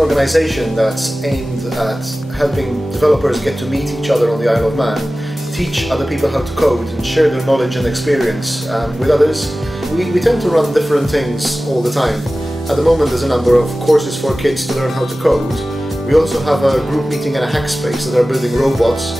Organisation that's aimed at helping developers get to meet each other on the Isle of Man, teach other people how to code and share their knowledge and experience um, with others. We, we tend to run different things all the time. At the moment there's a number of courses for kids to learn how to code. We also have a group meeting in a hack space that are building robots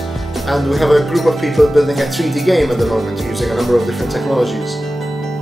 and we have a group of people building a 3D game at the moment using a number of different technologies.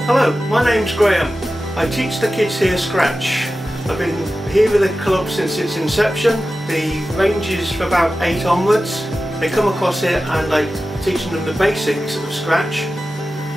Hello, my name's Graham. I teach the kids here Scratch. I've been here with the club since its inception. The range is from about 8 onwards. They come across here and I teaching them the basics of Scratch.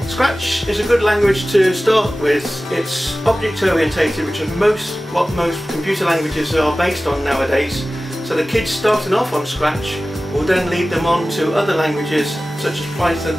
Scratch is a good language to start with. It's object orientated, which is most what most computer languages are based on nowadays. So the kids starting off on Scratch will then lead them on to other languages such as Python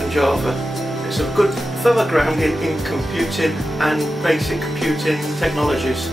and Java. It's a good thorough ground in, in computing and basic computing technologies.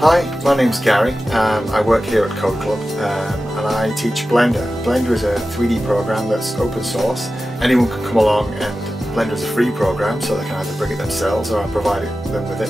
Hi, my name's Gary. Um, I work here at Code Club um, and I teach Blender. Blender is a 3D program that's open source. Anyone can come along and Blender is a free program so they can either bring it themselves or I provide them with it.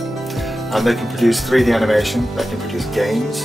And they can produce 3D animation, they can produce games,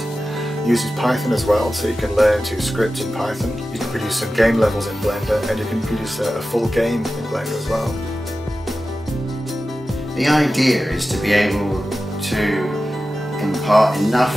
uses Python as well, so you can learn to script in Python. You can produce some game levels in Blender, and you can produce a, a full game in Blender as well. The idea is to be able to impart enough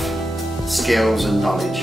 skills and knowledge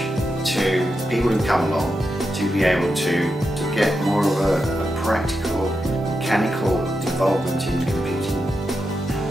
to people who come along to be able to, to get more of a, a practical, mechanical involvement in computing.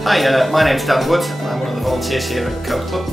Hi, uh, my name's Dan Wood and I'm one of the volunteers here at Code Club.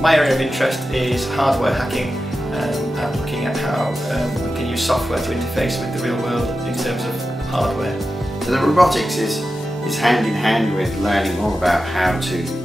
My area of interest is hardware hacking um, and looking at how um, we can use software to interface with the real world in terms of hardware. So the robotics is, is hand in hand with learning more about how to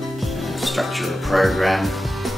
structure of a program,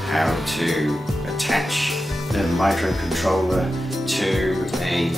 how to attach the microcontroller to a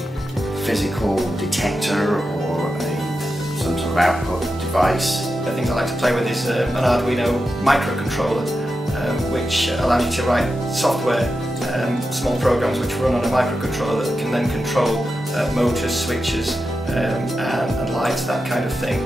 physical detector or a, some sort of output device. The things I like to play with is um, an Arduino microcontroller um, which allows you to write software, um, small programs which run on a microcontroller that can then control uh, motors, switches um, and, and, lights, that kind of thing.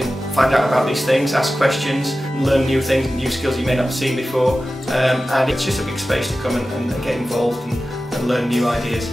Can find out about these things, ask questions, learn new things, new skills you may not have seen before um, and it's just a big space to come and, and get involved and, and learn new ideas.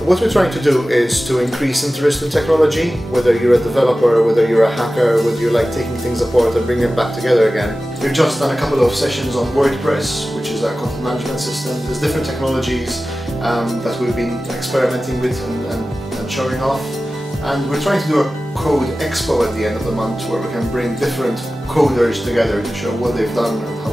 What we're trying to do is to increase interest in technology, whether you're a developer, whether you're a hacker, whether you like taking things apart and bringing them back together again. We've just done a couple of sessions on WordPress, which is our content management system. There's different technologies um, that we've been experimenting with and, and, and showing off. And we're trying to do a code expo at the end of the month where we can bring different coders together to show what they've done and how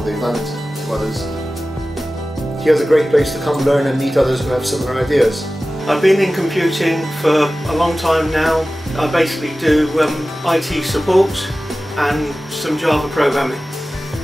they've done it to others. Here's a great place to come learn and meet others who have similar ideas. I've been in computing for a long time now. I basically do um, IT support and some Java programming.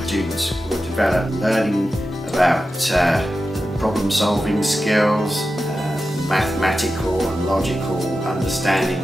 Students will develop learning about uh, problem solving skills, mathematical and logical understanding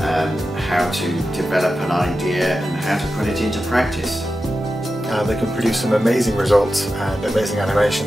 um, how to develop an idea and how to put it into practice. Uh, they can produce some amazing results and amazing animation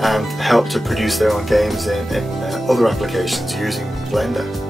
and help to produce their own games in, in uh, other applications using Blender.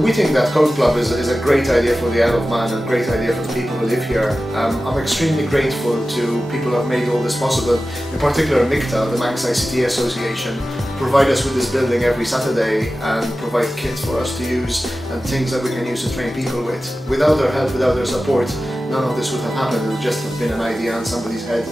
We think that Code Club is, is a great idea for the Isle of Man and a great idea for the people who live here. Um, I'm extremely grateful to people who have made all this possible, in particular MICTA, the Manx ICT Association, provide us with this building every Saturday and provide kits for us to use and things that we can use to train people with. Without their help, without their support, none of this would have happened. It would just have been an idea in somebody's head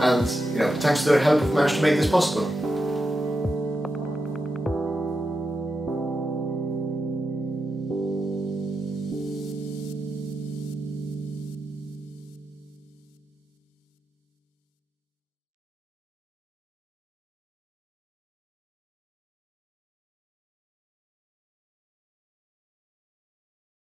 and you know, thanks to their help, we've managed to make this possible.